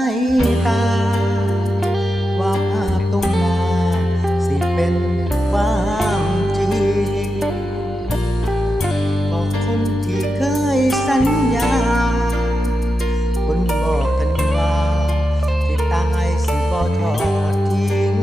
ายตาว่าภาพตรงหน้าสิเป็นความจริงบอกคนที่เคยสัญญา คนบอกกันว่าที่ตายสิบ่ทอดทิ้ง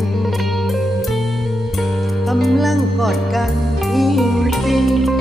กำลังกอดกันอิงติง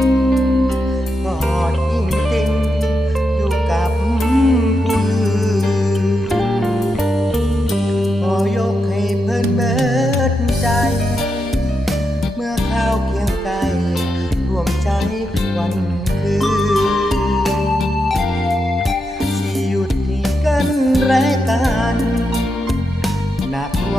มื่อ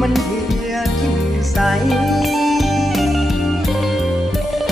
มันเพียทิ่มใส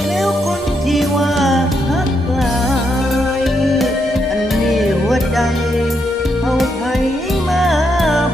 แล้วคนที่ว่าฮักลาย อันนี้หัวใจเอาไผมา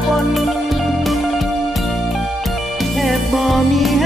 ปนแทบบ่มีแ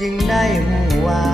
จึงได้หูว่า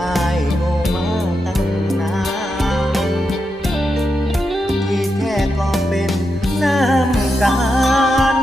อายโง่มาตั้งนานที่แท้ก็เป็นน้ำการ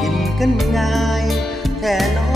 กินกันง่ายแท้น้อ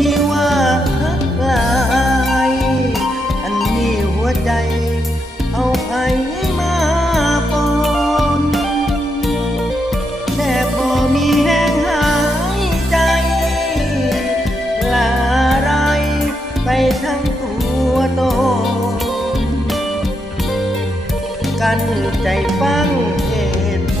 ้งใจฟังเหตุผ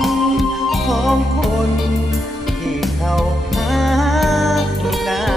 ลของคนที่เขาหากา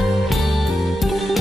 ร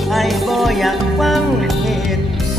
ไอ้บ่อยากฟังเหตุผ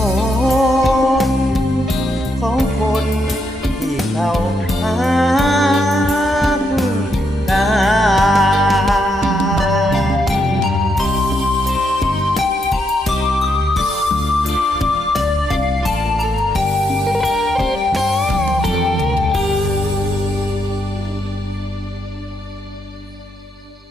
ลของคนที่เขา